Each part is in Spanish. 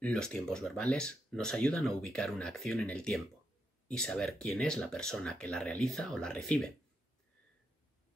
Los tiempos verbales nos ayudan a ubicar una acción en el tiempo y saber quién es la persona que la realiza o la recibe.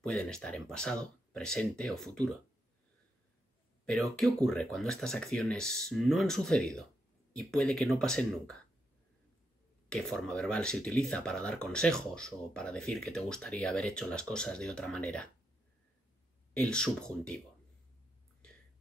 Pueden estar en pasado, presente o futuro. Pero, ¿qué ocurre cuando estas acciones no han sucedido y puede que no pasen nunca? ¿Qué forma verbal se utiliza para dar consejos o para decir que te gustaría haber hecho las cosas de otra manera? El subjuntivo.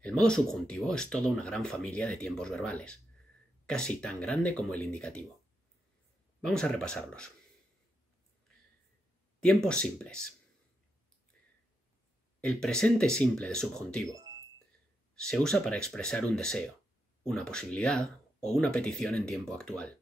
El modo subjuntivo es toda una gran familia de tiempos verbales, casi tan grande como el indicativo. Vamos a repasarlos. Tiempos simples. El presente simple de subjuntivo se usa para expresar un deseo, una posibilidad o una petición en tiempo actual.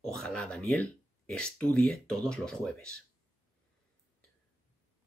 Ojalá Daniel estudie todos los jueves.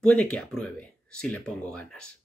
Puede que apruebe si le pongo ganas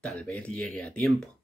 tal vez llegue a tiempo.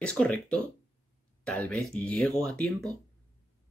¿Es correcto? Tal vez llego a tiempo.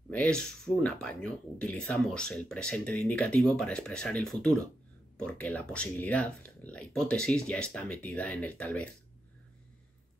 Es un apaño. Utilizamos el presente de indicativo para expresar el futuro, porque la posibilidad, la hipótesis, ya está metida en el tal vez.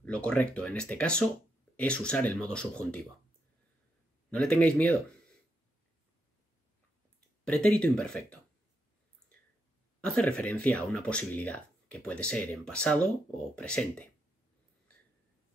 Lo correcto en este caso es usar el modo subjuntivo. No le tengáis miedo. Pretérito imperfecto. Hace referencia a una posibilidad, que puede ser en pasado o presente.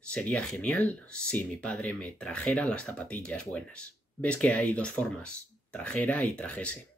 Sería genial si mi padre me trajera las zapatillas buenas. Ves que hay dos formas, trajera y trajese.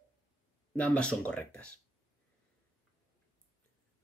Ambas son correctas.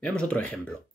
Veamos otro ejemplo.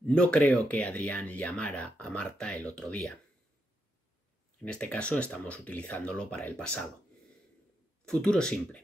No creo que Adrián llamara a Marta el otro día. En este caso estamos utilizándolo para el pasado. Futuro simple.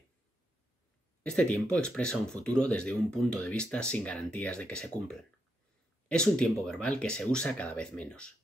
Este tiempo expresa un futuro desde un punto de vista sin garantías de que se cumplan. Es un tiempo verbal que se usa cada vez menos.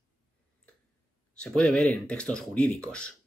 Se puede ver en textos jurídicos.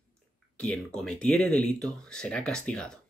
Quien cometiere delito será castigado.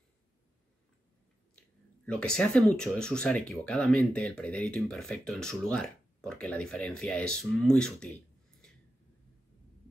Lo que se hace mucho es usar equivocadamente el pretérito imperfecto en su lugar, porque la diferencia es muy sutil.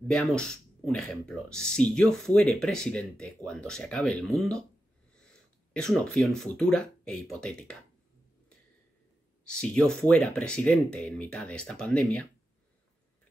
Veamos un ejemplo. Si yo fuere presidente cuando se acabe el mundo, es una opción futura e hipotética. Si yo fuera presidente en mitad de esta pandemia,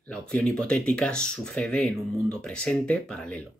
la opción hipotética sucede en un mundo presente paralelo.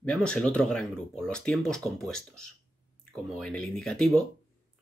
Veamos el otro gran grupo, los tiempos compuestos. Como en el indicativo,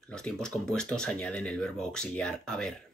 los tiempos compuestos añaden el verbo auxiliar haber.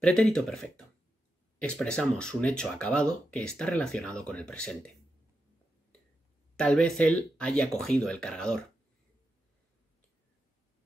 Pretérito perfecto. Expresamos un hecho acabado que está relacionado con el presente. Tal vez él haya cogido el cargador.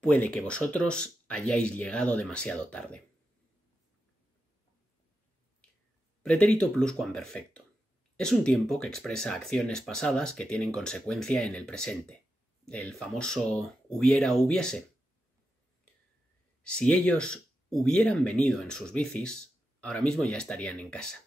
Puede que vosotros hayáis llegado demasiado tarde. Pretérito pluscuamperfecto. Es un tiempo que expresa acciones pasadas que tienen consecuencia en el presente. El famoso hubiera o hubiese. Si ellos hubieran venido en sus bicis, ahora mismo ya estarían en casa.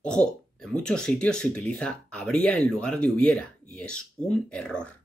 Ojo, en muchos sitios se utiliza habría en lugar de hubiera y es un error.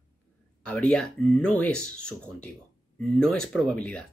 Habría no es subjuntivo, no es probabilidad.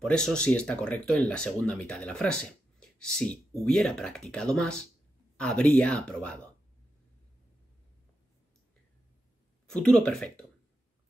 Por eso sí está correcto en la segunda mitad de la frase. Si hubiera practicado más, habría aprobado. Futuro perfecto.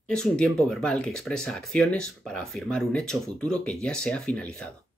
Es un tiempo verbal que expresa acciones para afirmar un hecho futuro que ya se ha finalizado.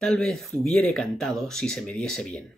Tal vez hubiere cantado si se me diese bien.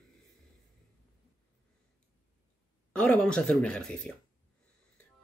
Ahora vamos a hacer un ejercicio.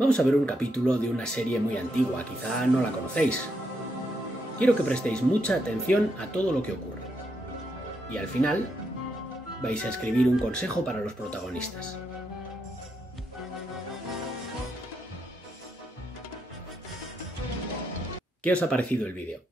Vamos a ver un capítulo de una serie muy antigua, quizá no la conocéis. Quiero que prestéis mucha atención a todo lo que ocurre. Y al final vais a escribir un consejo para los protagonistas. ¿Qué os ha parecido el vídeo?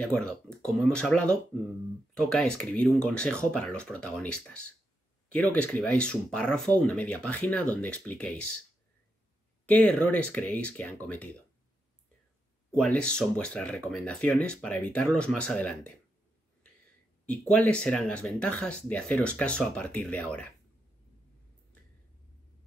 De acuerdo, como hemos hablado, mm, toca escribir un consejo para los protagonistas. Quiero que escribáis un párrafo, una media página, donde expliquéis qué errores creéis que han cometido, cuáles son vuestras recomendaciones para evitarlos más adelante y cuáles serán las ventajas de haceros caso a partir de ahora.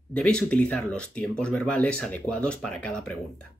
Debéis utilizar los tiempos verbales adecuados para cada pregunta.